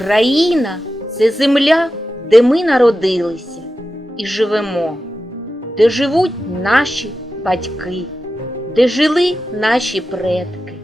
Україна це земля, де ми народилися і живемо, де живуть наші батьки, де жили наші предки.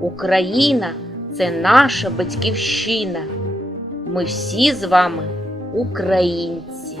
Україна це наша батьківщина. Ми всі з вами українці.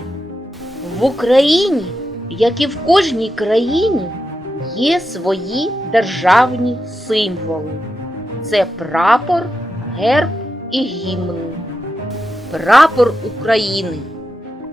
В Україні, як і в кожній країні, є свої державні символи. Це прапор, герб і гімн. Прапор України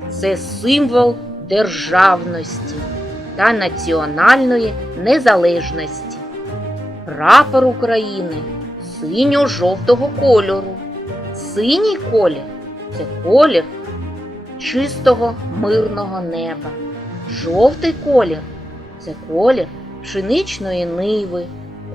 це символ державності та національної незалежності. Прапор України синьо-жовтого кольору. Синій колір це колір чистого мирного неба. Жовтий колір це колір пшеничної ниви,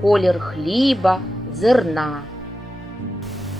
колір хліба, зерна.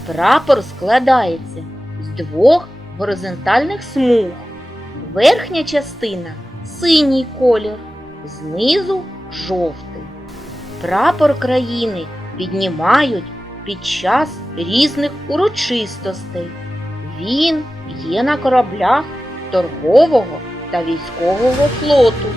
Прапор складається з двох горизонтальних смуг. Верхня частина синій колір, знизу жовтий. Прапор країни піднімають під час різних урочистостей. Він є на кораблях торгового та військового флоту.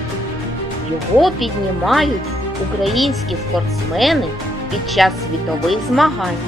Його піднімають українські спортсмени під час світових змагань.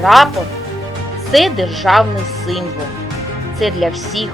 Прапор це державний символ. Це для всіх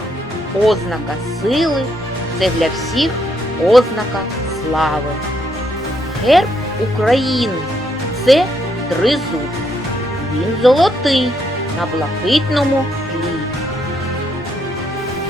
ознака сили, це для всіх ознака слави. Герб України це тризуб. Він золотий на блакитному тлі.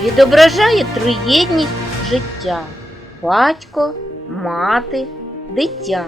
Відображає триєдність життя батько, мати, дитя,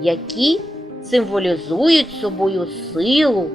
які символізують собою силу,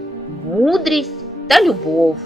мудрість та любов.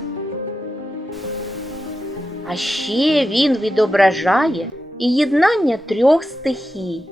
А ще він відображає і єднання трьох стихій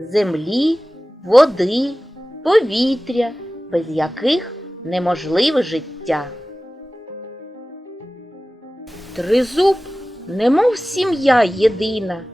землі, води, повітря, без яких неможливе життя. Тризуб, немов сім'я єдина,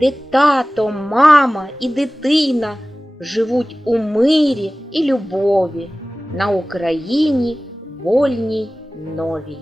де тато, мама і дитина живуть у мирі і любові на Україні вольній новій.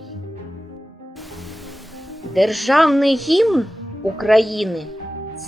Державний гімн України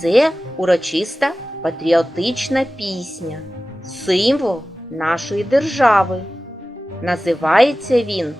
це урочиста патріотична пісня, символ нашої держави. Називається він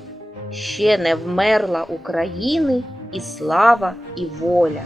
Ще не вмерла України і слава і воля.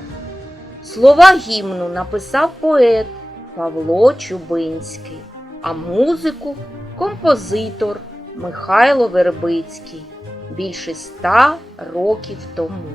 Слова гімну написав поет Павло Чубинський, а музику композитор Михайло Вербицький більше ста років тому.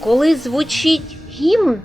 Коли звучить гімн,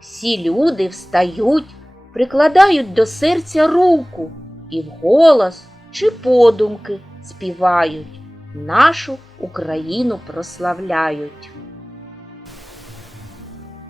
всі люди встають, прикладають до серця руку і вголос чи подумки співають, нашу Україну прославляють.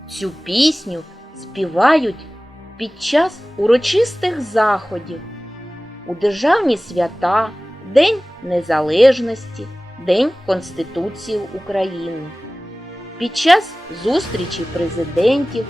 Цю пісню співають під час урочистих заходів, у державні свята, День Незалежності, День Конституції України, під час зустрічі президентів,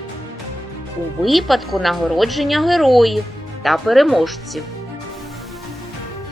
у випадку нагородження героїв та переможців.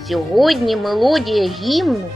Сьогодні мелодія гімну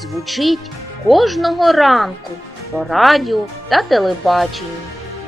звучить кожного ранку по радіо та телебаченню,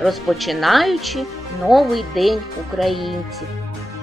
розпочинаючи новий день українців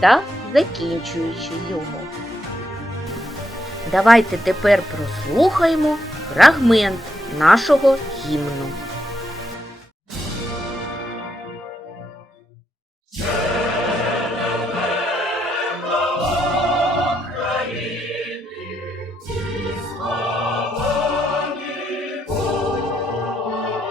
та закінчуючи його. Давайте тепер прослухаємо фрагмент нашого гімну.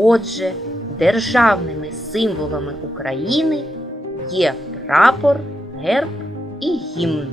Отже, державними символами України є прапор, герб і гімн.